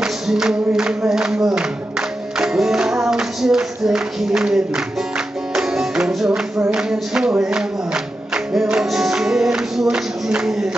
still remember when I was just a kid. Friends your friends forever, and what you said is what you did.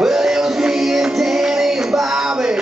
Well, it was me and Danny and Bobby,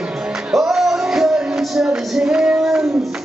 oh, we cut each other's hands.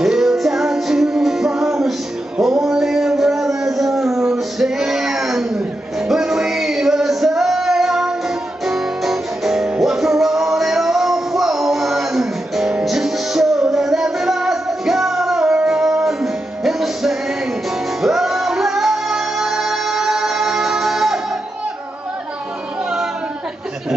Held tight to a promise, only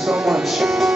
so much.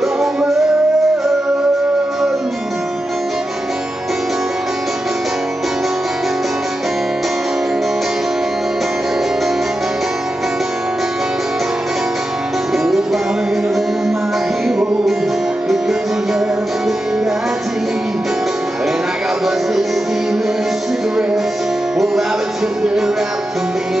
Took the rap from me.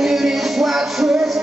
Knew this white dress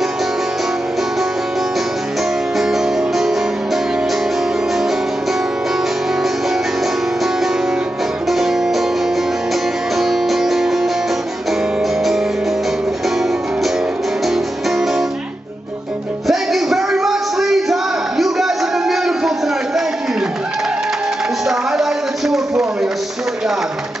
God.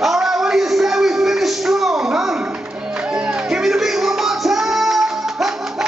All right, what do you say we finish strong, huh? Give me the beat one more time.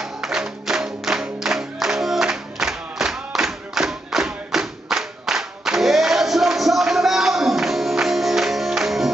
Yeah, that's what I'm talking about.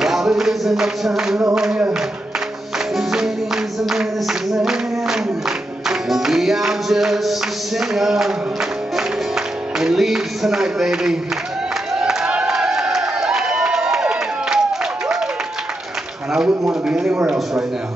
Bobby is an uptown lawyer. A medicine man. Just a singer. And leaves tonight, baby. I wouldn't want to be anywhere else right now.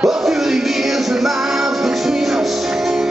But through the years and miles between us,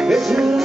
it's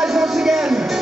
guys once again.